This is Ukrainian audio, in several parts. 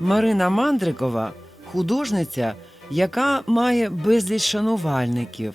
Марина Мандрикова художниця, яка має безліч шанувальників.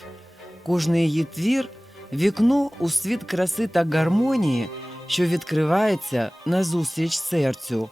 Кожний її твір вікно у світ краси та гармонії, що відкривається назустріч серцю.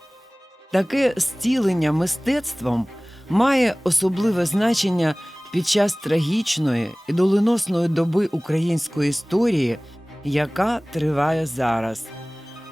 Таке стілення мистецтвом має особливе значення під час трагічної і доленосної доби української історії, яка триває зараз.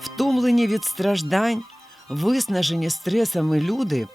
Втомлені від страждань, виснажені стресами люди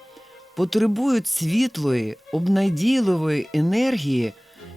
потребують світлої, обнадійливої енергії,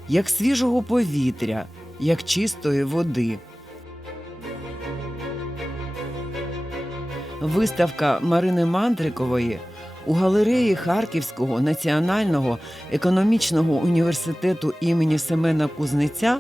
як свіжого повітря, як чистої води. Виставка Марини Мандрикової у галереї Харківського національного економічного університету імені Семена Кузнеця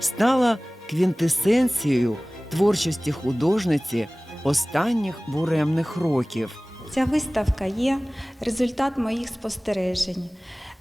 стала квінтесенцією творчості художниці останніх буремних років. Ця виставка є результат моїх спостережень.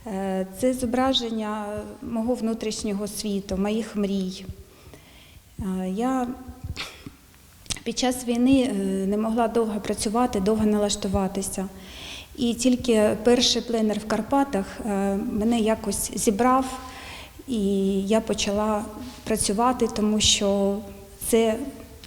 Е, Це зображення мого внутрішнього світу, моїх мрій. Е, Я під час війни е, не могла довго працювати, довго налаштуватися. І тільки перший пленер в Карпатах мене якось зібрав, і я почала працювати, тому що це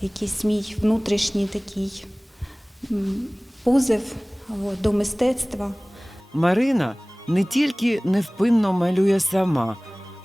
якийсь мій внутрішній такий позив до мистецтва. Марина не тільки невпинно малює сама,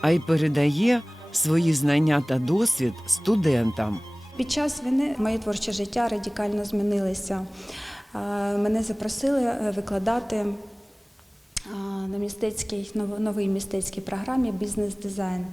а й передає свої знання та досвід студентам. Під час війни моє творче життя радикально змінилося. Е, Мене запросили е, викладати е, на мистецькій, нов- новій мистецькій програмі бізнес-дизайн.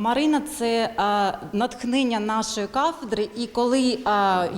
Марина це е, натхнення нашої кафедри, і коли е,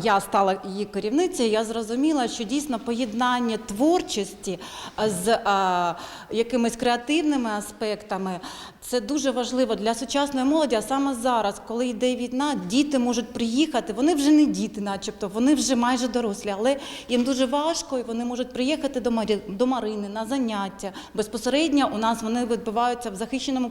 я стала її керівницею, я зрозуміла, що дійсно поєднання творчості з е, якимись креативними аспектами це дуже важливо для сучасної молоді. А саме зараз, коли йде війна, діти можуть приїхати. Вони вже не діти, начебто, вони вже майже дорослі, але їм дуже важко, і вони можуть приїхати до Марі, до Марини на заняття. Безпосередньо у нас вони відбуваються в захищеному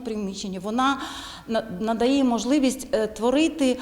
приміщенні. Вона на- надає можливість е, творити.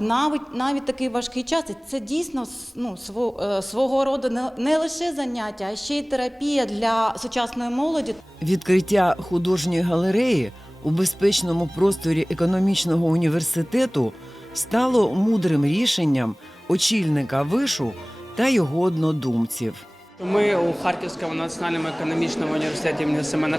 Навіть навіть такий важкий час, і це дійсно ну, е, свого роду не, не лише заняття, а ще й терапія для сучасної молоді. Відкриття художньої галереї у безпечному просторі економічного університету стало мудрим рішенням очільника вишу та його однодумців. Ми у Харківському національному економічному університеті імені Семена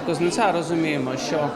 Кузнеця розуміємо, що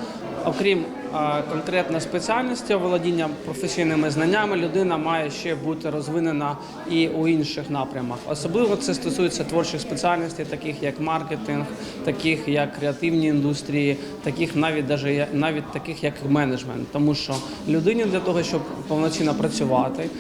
окрім е, конкретно спеціальності володіння професійними знаннями, людина має ще бути розвинена і у інших напрямах. Особливо це стосується творчих спеціальностей, таких як маркетинг, таких як креативні індустрії, таких навіть даже навіть таких як менеджмент. Тому що людині для того, щоб повноцінно працювати,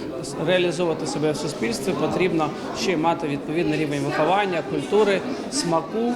реалізовувати себе в суспільстві, потрібно ще мати відповідний рівень виховання, культури, смаку.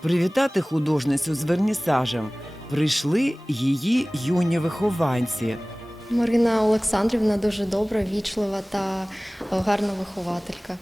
Привітати художницю з вернісажем прийшли її юні вихованці. Марина Олександрівна дуже добра, вічлива та е, гарна вихователька.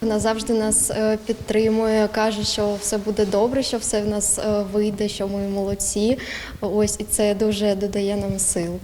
Вона завжди нас е, підтримує, каже, що все буде добре, що все в нас е, вийде, що ми молодці. Ось і це дуже додає нам сил.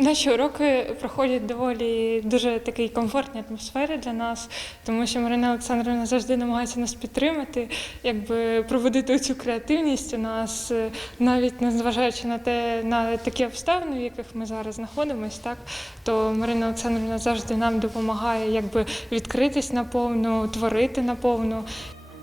Наші уроки проходять доволі дуже такій комфортній атмосфері для нас, тому що Марина Олександрівна завжди намагається нас підтримати, якби проводити цю креативність у нас, е, навіть незважаючи на те, на такі обставини, в яких ми зараз знаходимося, так то Марина Олександрівна завжди нам допомагає якби відкритись наповну, творити наповну.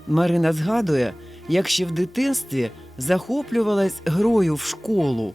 Марина згадує, як ще в дитинстві захоплювалась грою в школу.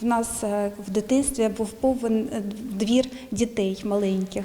В нас е, в дитинстві був повен е, двір дітей маленьких.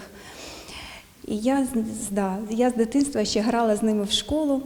І я, да, я з дитинства ще грала з ними в школу.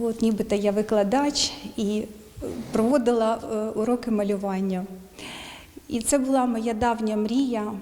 От, нібито я викладач і е, проводила уроки малювання. І це була моя давня мрія.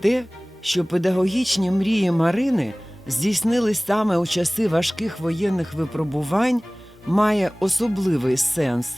Те, що педагогічні мрії Марини здійснились саме у часи важких воєнних випробувань, має особливий сенс.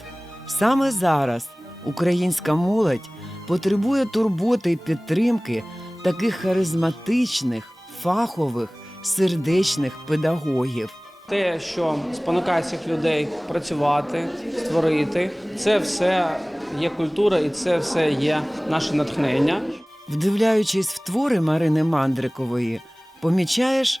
Саме зараз українська молодь потребує турботи й підтримки таких харизматичних, фахових, сердечних педагогів. Те, що спонукає цих людей працювати, створити, це все є культура і це все є наше натхнення. Вдивляючись в твори Марини Мандрикової, помічаєш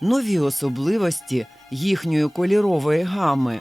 нові особливості їхньої кольорової гами.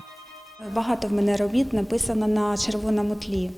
Багато в мене робіт написано на червоному тлі.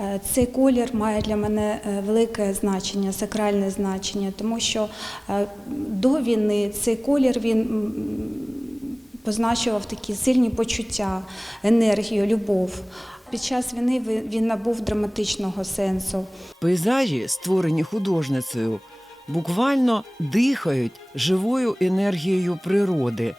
Е, Цей колір має для мене е, велике значення, сакральне значення, тому що е, до війни цей колір він позначував такі сильні почуття, енергію, любов. Під час війни він набув драматичного сенсу. Пейзажі, створені художницею, буквально дихають живою енергією природи.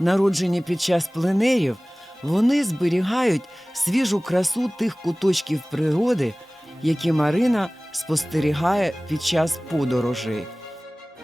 Народжені під час пленерів, вони зберігають свіжу красу тих куточків природи, які Марина спостерігає під час подорожей.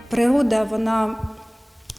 Природа вона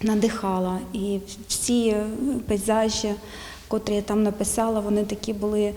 надихала, і всі пейзажі, котрі я там написала, вони такі були. е,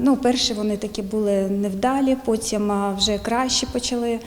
Ну, перші вони такі були невдалі, потім вже краще почали.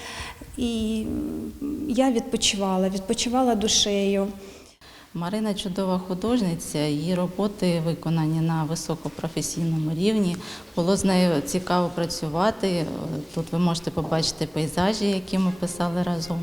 І я відпочивала, відпочивала душею. Марина чудова художниця, її роботи виконані на високопрофесійному рівні. Було з нею цікаво працювати. Тут ви можете побачити пейзажі, які ми писали разом.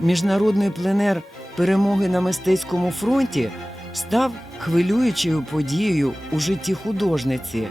Міжнародний пленер перемоги на мистецькому фронті став хвилюючою подією у житті художниці.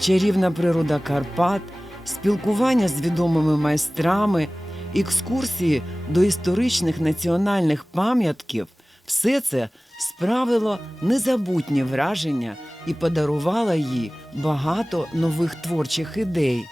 Чарівна природа Карпат, спілкування з відомими майстрами, екскурсії до історичних національних пам'ятків все це справило незабутні враження і подарувало їй багато нових творчих ідей.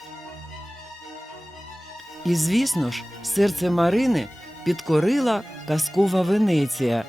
І, звісно ж, серце Марини підкорила казкова Венеція,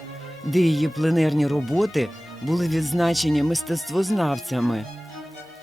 де її пленерні роботи були відзначені мистецтвознавцями.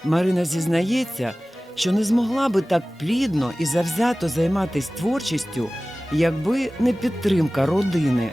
Марина зізнається, що не змогла би так плідно і завзято займатися творчістю, якби не підтримка родини.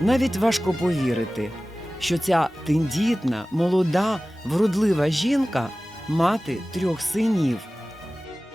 Навіть важко повірити, що ця тендітна, молода, вродлива жінка мати трьох синів.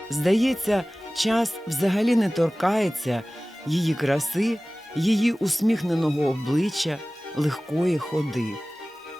Здається, час взагалі не торкається її краси, її усміхненого обличчя, легкої ходи.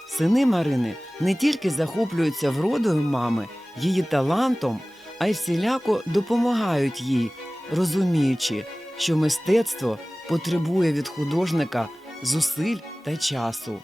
Сини Марини не тільки захоплюються вродою мами, її талантом, а й всіляко допомагають їй, розуміючи, що мистецтво потребує від художника зусиль та часу.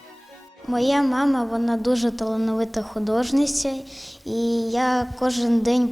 Моя мама вона дуже талановита художниця, і я кожен день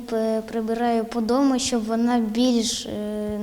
прибираю по дому, щоб вона більш, е,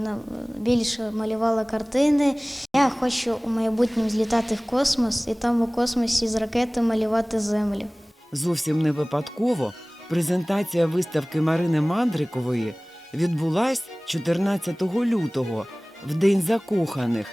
більше малювала картини. Я хочу у майбутньому злітати в космос і там у космосі з ракети малювати землю. Зовсім не випадково презентація виставки Марини Мандрикової відбулась 14 лютого, в День закоханих,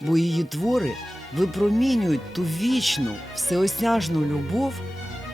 бо її твори випромінюють ту вічну, всеосяжну любов,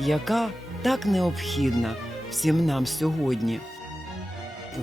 яка так необхідна всім нам сьогодні.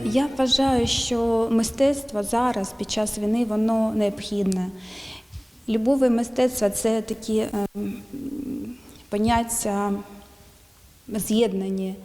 Я вважаю, що мистецтво зараз під час війни воно необхідне. Любов і мистецтво це такі ем, поняття з'єднані.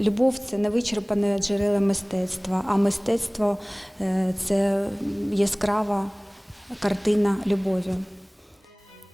Любов це невичерпане джерело мистецтва, а мистецтво е, це яскрава картина любові.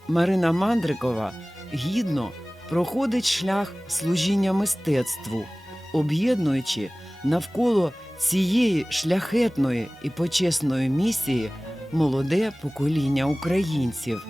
Марина Мандрикова гідно проходить шлях служіння мистецтву, об'єднуючи навколо цієї шляхетної і почесної місії молоде покоління українців.